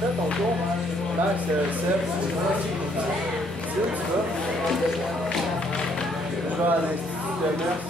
c'est ton tour? Max, c'est tu vas? À l'Institut gratuit.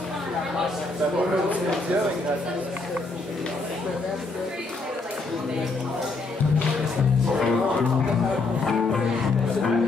L'explication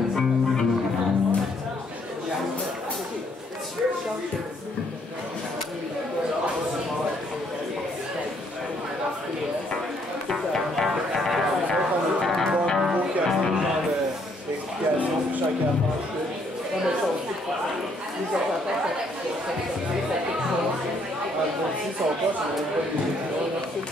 So what I'm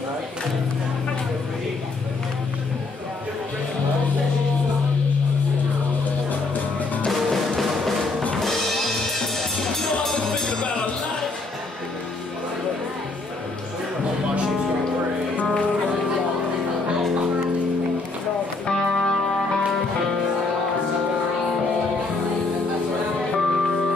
gonna.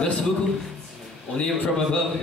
Merci beaucoup. On est from above.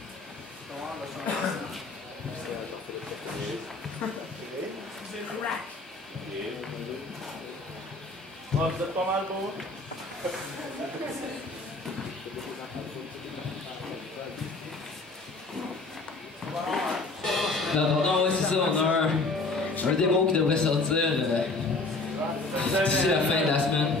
a fine man.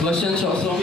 Prochaine chanson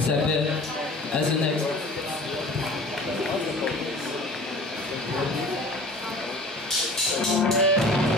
s'appelle As an Ex. As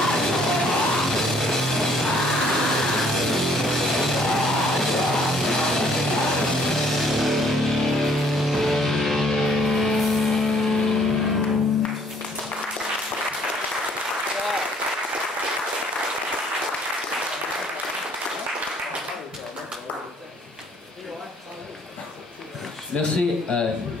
Merci.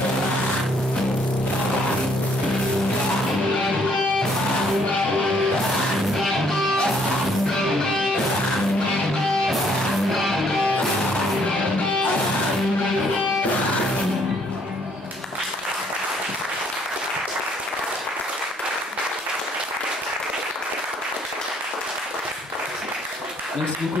Beaucoup.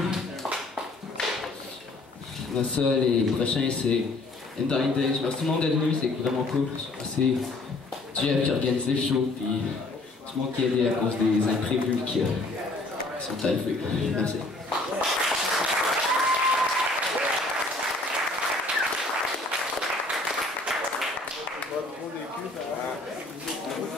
Là, ça, les prochains, c'est In Dying Day. Je merci tout le monde d'être venu, c'est vraiment cool. Merci Jeff qui a organisé le show, puis tout le monde qui a aidé à cause des imprévus qui, euh, qui sont arrivés. Merci.